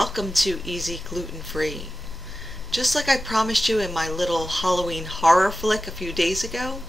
welcome to Easy Gluten Free. Just like I promised you in my little Halloween horror flick a few days ago,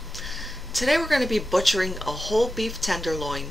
today we're going to be butchering a whole beef tenderloin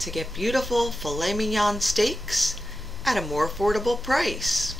to get beautiful filet mignon steaks at a more affordable price.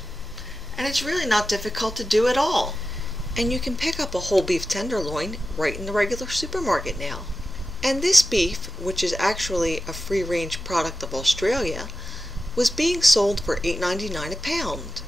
And it's really not difficult to do at all. And you can pick up a whole beef tenderloin right in the regular supermarket now. And this beef, which is actually a free range product of Australia, was being sold for $8.99 a pound,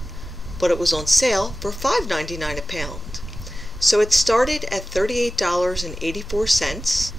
but it was on sale for $5.99 a pound. So it started at $38.84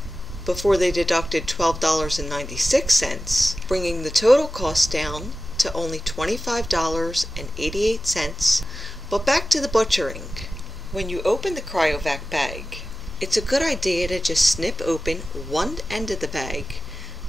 before they deducted $12.96, bringing the total cost down to only $25.88. But back to the butchering. When you open the cryovac bag, it's a good idea to just snip open one end of the bag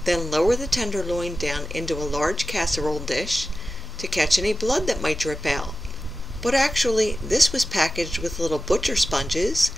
then lower the tenderloin down into a large casserole dish to catch any blood that might drip out. But actually, this was packaged with little butcher sponges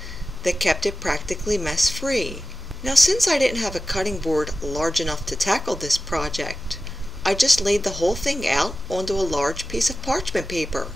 that kept it practically mess free. Now, since I didn't have a cutting board large enough to tackle this project, I just laid the whole thing out onto a large piece of parchment paper.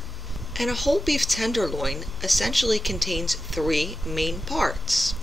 And a whole beef tenderloin essentially contains three main parts.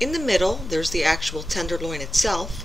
In the middle, there's the actual tenderloin itself,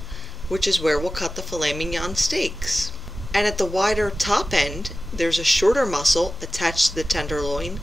which is where we'll cut the filet mignon steaks. And at the wider top end, there's a shorter muscle attached to the tenderloin,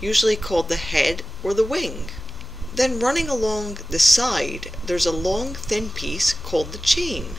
usually called the head or the wing. Then running along the side, there's a long thin piece called the chain.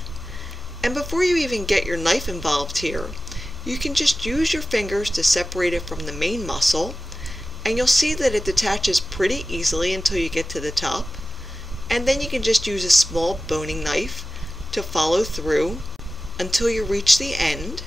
And before you even get your knife involved here, you can just use your fingers to separate it from the main muscle, and you'll see that it detaches pretty easily until you get to the top. And then you can just use a small boning knife to follow through until you reach the end,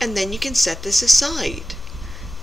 and then you can set this aside.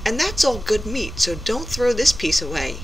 And that's all good meat, so don't throw this piece away.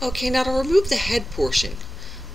Okay, now to remove the head portion.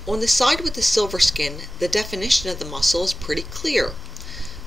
On the side with the silver skin, the definition of the muscle is pretty clear.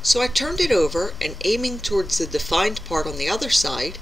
So I turned it over and aiming towards the defined part on the other side,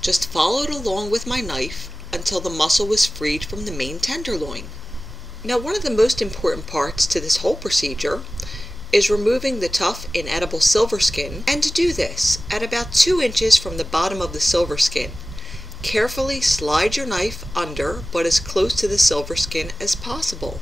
just followed along with my knife until the muscle was freed from the main tenderloin. Now one of the most important parts to this whole procedure is removing the tough inedible silver skin and to do this at about 2 inches from the bottom of the silver skin. Carefully slide your knife under but as close to the silver skin as possible.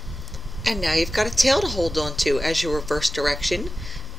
And now you've got a tail to hold on to as you reverse direction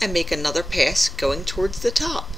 and make another pass going towards the top.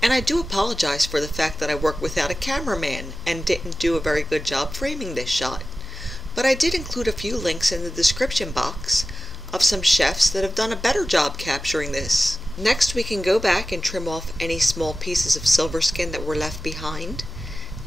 And I do apologize for the fact that I work without a cameraman and didn't do a very good job framing this shot. But I did include a few links in the description box of some chefs that have done a better job capturing this. Next we can go back and trim off any small pieces of silver skin that were left behind.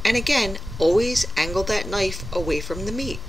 And again, always angle that knife away from the meat.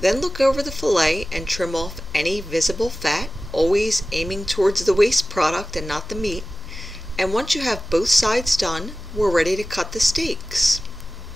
Then look over the fillet and trim off any visible fat, always aiming towards the waste product and not the meat. And once you have both sides done, we're ready to cut the steaks.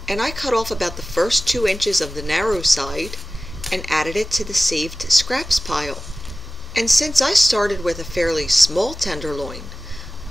And I cut off about the first two inches of the narrow side and added it to the saved scraps pile. And since I started with a fairly small tenderloin,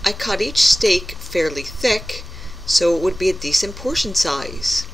I cut each steak fairly thick so it would be a decent portion size.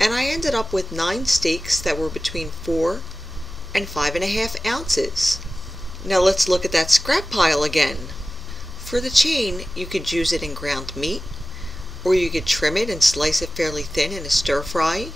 And I ended up with nine steaks that were between four and five and a half ounces. Now let's look at that scrap pile again. For the chain, you could use it in ground meat, or you could trim it and slice it fairly thin in a stir fry.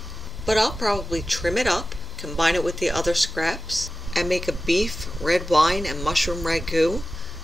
But I'll probably trim it up, combine it with the other scraps, and make a beef, red wine, and mushroom ragu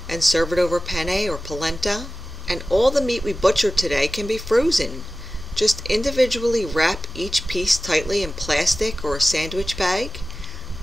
and serve it over penne or polenta. And all the meat we butchered today can be frozen. Just individually wrap each piece tightly in plastic or a sandwich bag,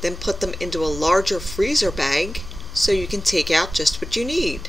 then put them into a larger freezer bag so you can take out just what you need.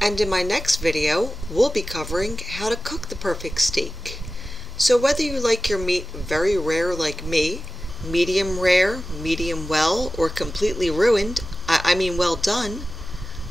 And in my next video, we'll be covering how to cook the perfect steak. So whether you like your meat very rare like me, medium rare, medium well, or completely ruined, I, I mean well done,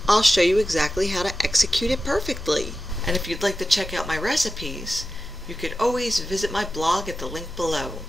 I'll show you exactly how to execute it perfectly. And if you'd like to check out my recipes, you could always visit my blog at the link below.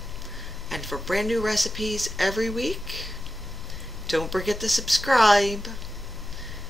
And for brand new recipes every week, don't forget to subscribe.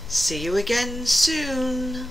See you again soon.